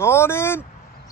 Morning.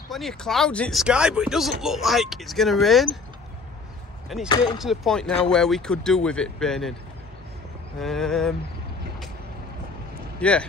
Plenty of clouds in the sky, but it doesn't look like it's going to rain. And it's getting to the point now where we could do with it raining. Um, yeah,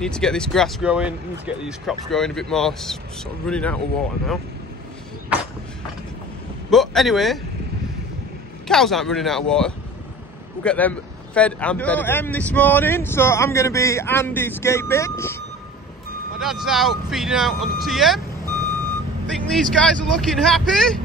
need to get this grass growing, need to get these crops growing a bit more. It's sort of running out of water now. But anyway, cows aren't running out of water. We'll get them fed and No bedded. M this morning, so I'm going to be Andy's gate bitch. My dad's out feeding out on the TM. Think these guys are looking happy?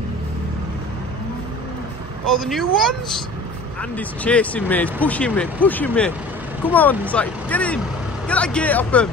All the new ones? Andy's chasing me, he's pushing me, pushing me. Come on, he's like, get in, get that gate off him.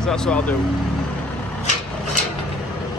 So that's what I'll do.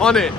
On it.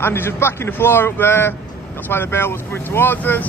Andy's just backing the floor up there. That's why the bale was coming towards us.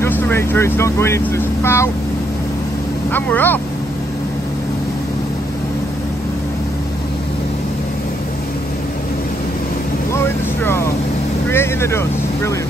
Just to make sure it's not going into the spout. And we're off. Creating the dust. Brilliant.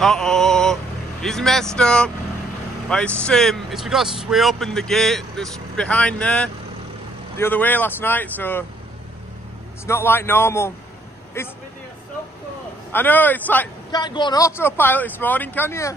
Uh-oh, he's messed up. But it's sim. It's because we opened the gate that's behind there the other way last night, so it's not like normal. It's. I know it's like you can't go on autopilot this morning, can you?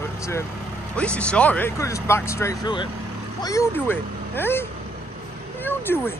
But um, at least he saw it. Could have just backed straight through it. What are you doing, eh? What are you doing?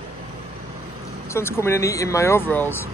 Sun's coming and eating my overalls.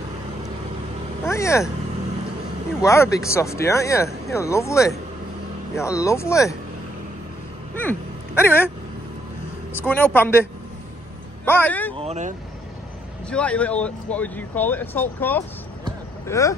Aren't you? You are a big softie, aren't you? You're lovely. You're lovely. Hmm. Anyway, let's go and help Andy. Bye. Morning. Did you like your little, what would you call it, assault course? Yeah.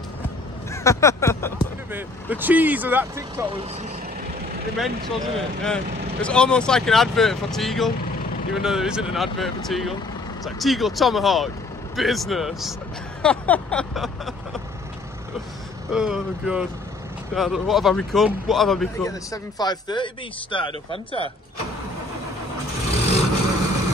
the cheese of that TikTok was immense, wasn't it? Yeah. It was almost like an advert for Teagle, even though there isn't an advert for Teagle. It's like Teagle Tomahawk, business. oh god. God, what have I become? What have I become? Get the 7530 beast started up, haven't I?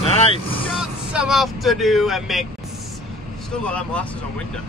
Nice. Got some off to do a mix. Still got that molasses on window.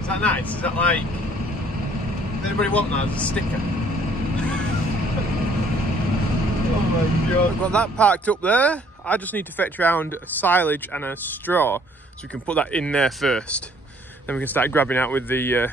Is that nice? Is that like? Does anybody want that as a sticker? oh my god. I've got that parked up there. I just need to fetch around a silage and a straw so we can put that in there first. Then we can start grabbing out with the uh,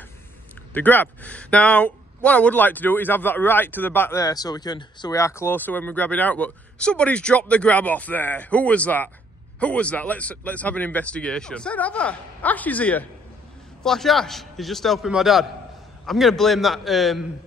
the grab. Now, what I would like to do is have that right to the back there so we can so we are closer when we're grabbing out, but somebody's dropped the grab off there. Who was that? Who was that? Let's let's have an investigation. said have I? Ash is here. Flash Ash. He's just helping my dad. I'm gonna blame that um,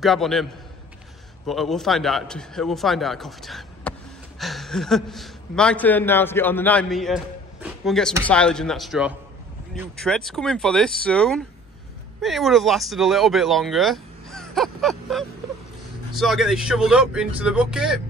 grab on him. But uh, we'll find out uh, we'll find out at coffee time. my turn now to get on the nine metre. Go and get some silage in that straw. New treads coming for this soon. I mean, it would have lasted a little bit longer. so I'll get this shoveled up into the bucket.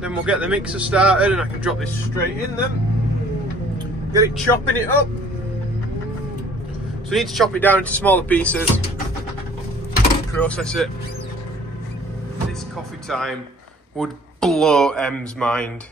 Then we'll get the mixer started and I can drop this straight in then. Get it chopping it up. So we need to chop it down into smaller pieces. Process it. This coffee time would blow M's mind.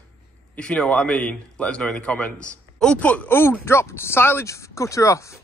If you know what I mean, let us know in the comments. Oh, put, oh, dropped silage cutter off.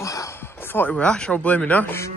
I thought it were Ash, I was blaming Ash.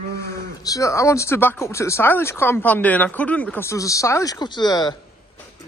So I wanted to back up to the silage clamp Andy and I couldn't because there was a silage cutter there.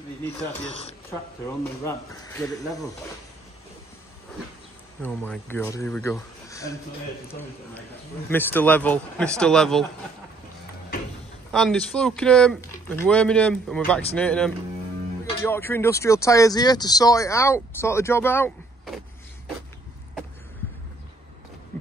You need to have your tractor on the ramp, get it level. Oh my god, here we go. Mr. Level, Mr. Level. Andy's fluking them and worming them and we're vaccinating them. We've got Yorkshire Industrial Tyres here to sort it out, sort the job out.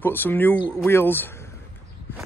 Put some new wheels,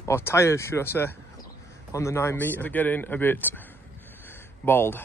or tyres should I say, on the 9 metre. They're getting a bit bald.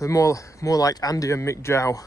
They're more, more like Andy and Mick Jow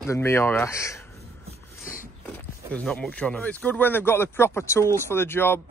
than me or Ash. There's not much on them. It's good when they've got the proper tools for the job.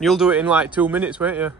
You'll do it in like two minutes, won't you?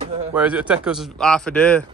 Whereas it'll take us half a day.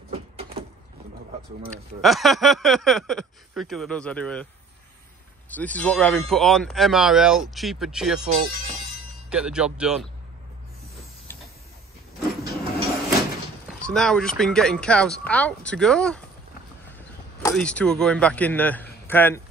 About two minutes for it. Quicker than us anyway. So this is what we're having put on. MRL, cheap and cheerful. Get the job done. So now we've just been getting cows out to go. But these two are going back in the pen.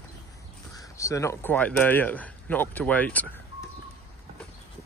So they're not quite there yet. not up to weight. So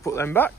put them back.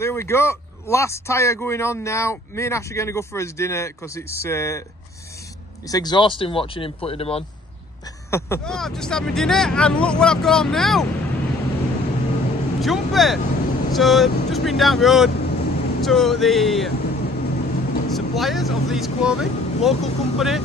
There we go. Last tyre going on now. Me and Ash are going to go for his dinner because it's uh, it's exhausting watching him putting them on. oh, I've just had my dinner and look what I've got on now. Jumper. So just been down the road to the suppliers of these clothing, local company.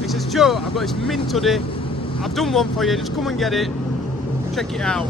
He says, Joe, I've got this mint hoodie. I've done one for you. Just come and get it. Check it out.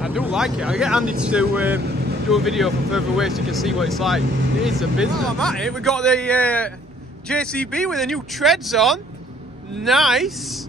I do like it. I get Andy to um, do a video for further away so you can see what it's like. It is a business. Oh, I'm at it. We've got the uh, JCB with the new treads on. Nice.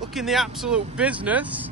Looking the absolute business.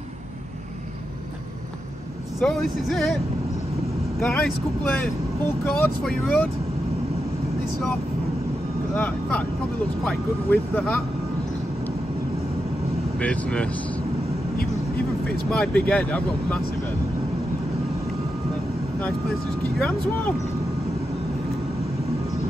So this is it. Nice couple of pull cords for your road. This off. Look at that. In fact, it probably looks quite good with the hat. Business. Even even fits my big head. I've got a massive head. Nice place to just keep your hands warm.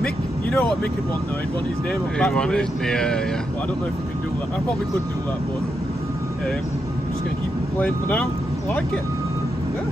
Mick, you know what Mick would want though? He'd want his name on back. want wouldn't it, he? yeah, yeah. Well, I don't know if we can do that. I probably could do that, but um, I'm just going to keep it playing for now. I like it. Yeah.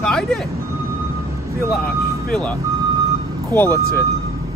Tidy. Feel that, Ash. Feel that. Quality.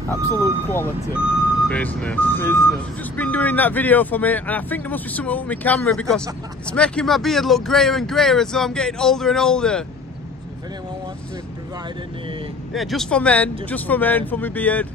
Absolute quality. Business. Business. Just been doing that video for me, and I think there must be something up with my camera because it's making my beard look greyer and greyer as though I'm getting older and older. If anyone wants to provide any Yeah, just for men, just, for, men, for my beard.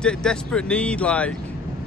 De- desperate need, like.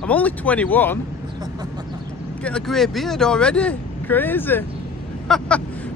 I'm only 21. Get a grey beard already. Crazy.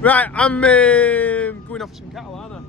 right, I'm um, going off some cattle, aren't I?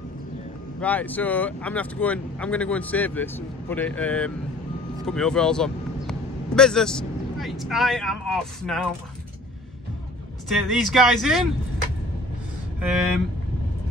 Right, so I'm gonna have to go and I'm gonna go and save this and put it um, put my overalls on. Business. Right, I am off now. Let's take these guys in. Um,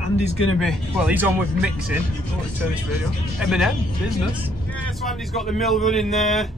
Andy's gonna be well. He's on with mixing. Oh, let's turn this radio. Eminem business. Yeah, so Andy's got the mill running there.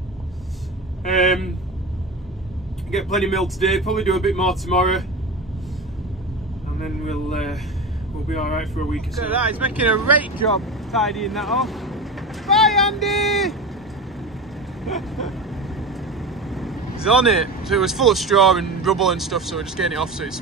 Um, get plenty of mill today. Probably do a bit more tomorrow, and then we'll uh, we'll be all right for a week or so. that, he's making a great job tidying that off. Bye, Andy. he's on it. So it was full of straw and rubble and stuff. So we're just getting it off. So it's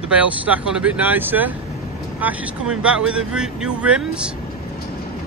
the bales stack on a bit nicer. Ash is coming back with the new rims.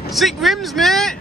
Sick rims, mate!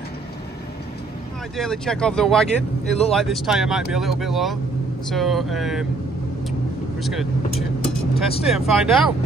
My daily check of the wagon. It looked like this tyre might be a little bit low. So, um, we're just going to test it and find out.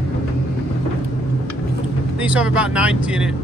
Needs to have about 90 in it.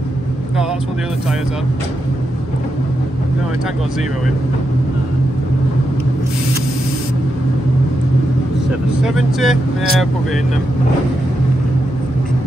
No, that's what the other tyres are. No, it ain't got zero in. seven. 70? Yeah, put it in then.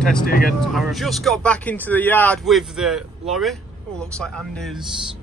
Test it again tomorrow. Just got back into the yard with the lorry. Oh, looks like Andy's.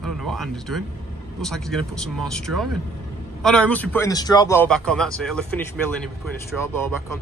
I don't know what Andy's doing. Looks like he's going to put some more straw in. Oh no, he must be putting the straw blower back on. That's it. He'll have finished milling. He'll be putting the straw blower back on.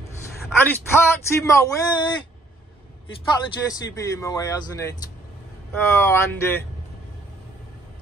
And he's parked in my way. He's parked the JCB in my way, hasn't he? Oh, Andy.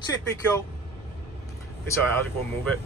Typical. It's alright, I'll just go and move it.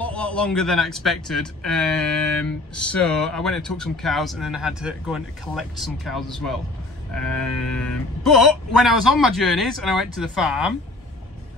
Lot, lot longer than I expected. Um, so I went and took some cows and then I had to go and collect some cows as well. Um, but when I was on my journeys and I went to the farm,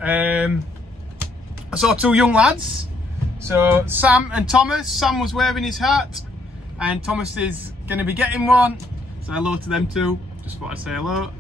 um, I saw two young lads. So Sam and Thomas. Sam was wearing his hat and Thomas is going to be getting one. So hello to them too. Just thought I'd say hello.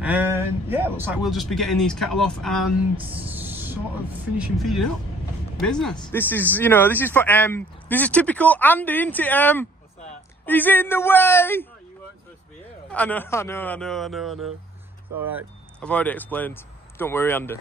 And yeah, looks like we'll just be getting these cattle off and sort of finishing feeding up. Business. This is, you know, this is for M. this is typical Andy, isn't it, M? What's that? He's in the way. Oh, you weren't supposed to be here. I know, I know, I know, I know, I know. It's alright. I've already explained. Don't worry, Andy.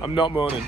I'm not moaning.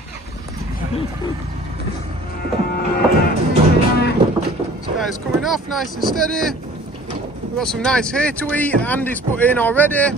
this guy's coming off nice and steady. We've got some nice hay to eat. Andy's put in already.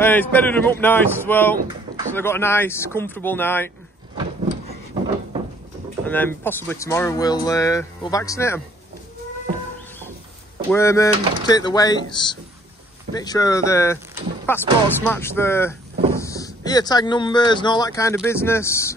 And he's bedded them up nice as well. So they've got a nice, comfortable night. And then possibly tomorrow we'll uh, we'll vaccinate them. Worm them, take the weights, make sure the passports match the ear tag numbers and all that kind of business.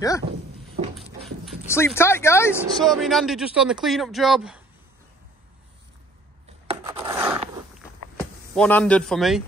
Yeah. Sleep tight, guys. So, I mean, Andy just on the clean-up job. One-handed for me.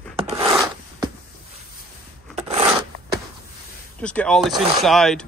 Just get all this inside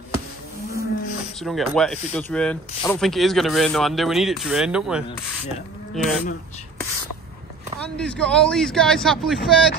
so you don't get wet if it does rain. I don't think it is going to rain though, Andy. We need it to rain, don't we? Yeah. Yeah. Yeah. Andy's got all these guys happily fed,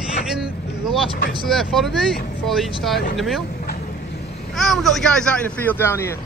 eating the last bits of their fodder beet before they eat start eating the meal. And we've got the guys out in the field down here.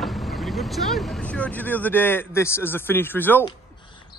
Having a good time. I showed you the other day this as a finished result.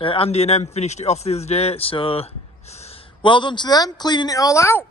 Uh, Andy and Em finished it off the other day, so well done to them, cleaning it all out.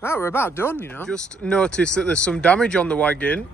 Right, we're about done, you know. Just noticed that there's some damage on the wagon,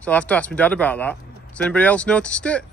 so I'll have to ask my dad about that. Has anybody else noticed it?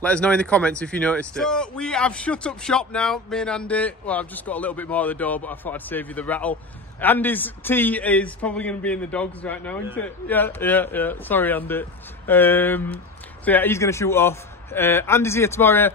Let us know in the comments if you noticed it. So we have shut up shop now, me and Andy. Well, I've just got a little bit more of the door, but I thought I'd save you the rattle. Andy's tea is probably going to be in the dogs right now, isn't it? Yeah, yeah, yeah. Sorry, Andy. Um, so yeah, he's going to shoot off. Uh, Andy's here tomorrow.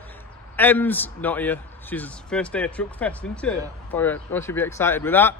Em's not here. She's first day of Truck Fest, isn't it? For her. Oh, she'll be excited with that.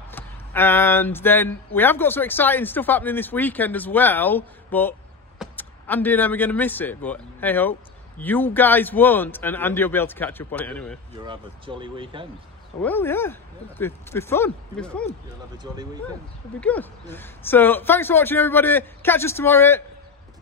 And then we have got some exciting stuff happening this weekend as well, but Andy and Em are going to miss it. But hey ho, you guys won't, and Andy will be able to catch up on it anyway. You'll have a jolly weekend. Well, yeah, it'll be, be fun. It'll be fun. You'll have a jolly weekend. It'll be good. So thanks for watching, everybody. Catch us tomorrow.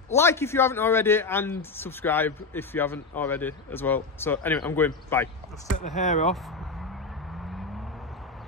Like if you haven't already, and subscribe if you haven't already as well. So anyway, I'm going. Bye. I've set the hair off.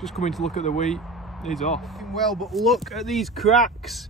Just coming to look at the wheat. He's off. Well, but look at these cracks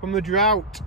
from the drought.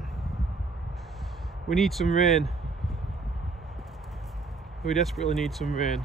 We need some rain. We desperately need some rain.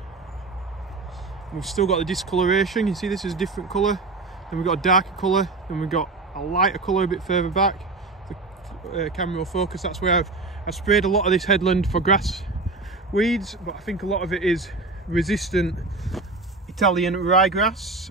We've still got the discoloration. You see this is a different colour. Then we've got a darker colour. Then we've got a lighter colour a bit further back. Uh, camera will focus. That's where I've, I've sprayed a lot of this headland for grass weeds, but I think a lot of it is resistant Italian ryegrass.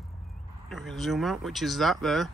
We're going to zoom out, which is that there,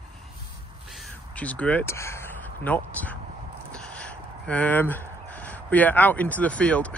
which is great. Not. Um, but yeah, out into the field.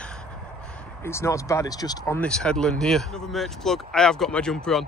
It's not as bad, it's just on this headland here. Another merch plug, I have got my jumper on.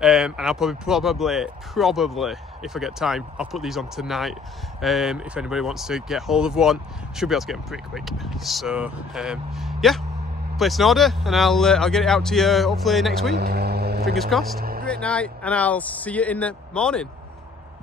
Um, and I'll probably, probably, probably, if I get time, I'll put these on tonight. Um, if anybody wants to get hold of one, I should be able to get them pretty quick. So, um, yeah, place an order and I'll, uh, I'll get it out to you hopefully next week. Fingers crossed. Great night and I'll see you in the morning.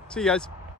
See you guys.